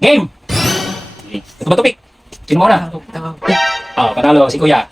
Game! Ito ba tupik? Sino mo na? Oh, panalo si Kuya.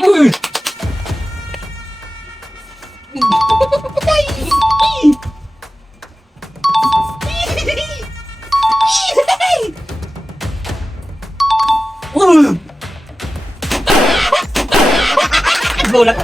Uy! Uh! Gulat.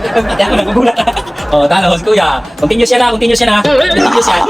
Nagugulat. Oh, talo si Kuya. Continuous yan ha, continuous yan ha. Continuous yan.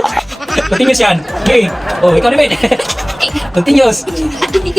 Continuous yan. Okay. Oh, ikaw naman. Continuous.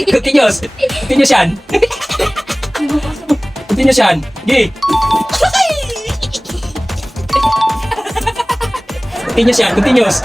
Continuous. Continuous yan. Continuous yan. Okay. Continuous yan, continuous.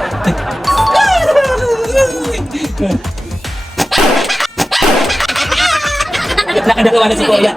Nakadalawa na si Kuya.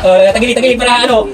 Uh, tagili, tagili para ano.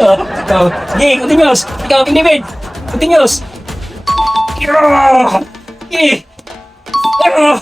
Oh, ikaw. Sige, continuous. Ikaw, King David. Continuous. Sige. Ah!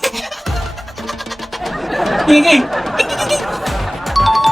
Sige.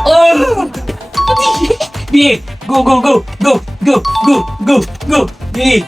Oh! Sige. Go, go, go. Go, go, go, go, go. Sige.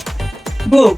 Go.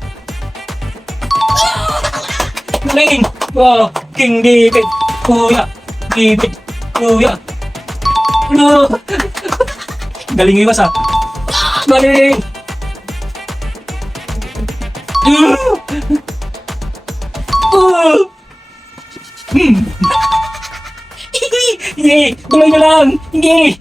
Galing. Oh, King David. Kuya. David. Kuya. No. Galing iwas ah. Galing. Hmm. Hindi. Tuloy nyo lang. Hindi.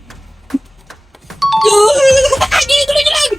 Hindi. Tuloy nyo lang.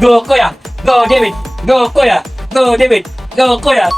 Go, Kuya. Go, David. Go, Kuya. Go, David. Go, Kuya.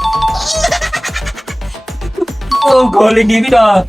Oh, galing David ah.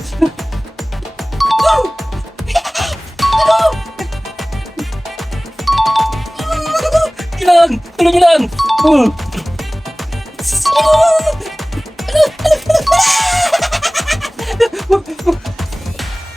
Sige lang! Tuloy niyo lang! Uh.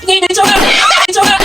Sige, diretso ka! Diretso ka!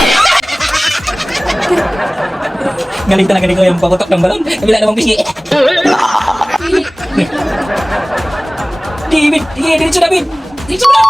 Galing talaga ni Kuya yung pakutok ng balon. Kabila namang pisngi. David! Sige, diretso David! Diretso ka!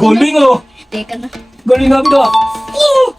Galing oh! Teka na. Galing David oh! Oh!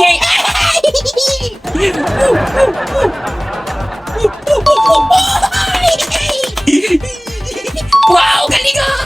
Yay! Wow! Galing ah!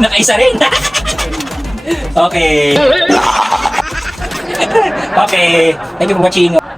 Nakaisa rin. Okay. okay. Thank you for watching.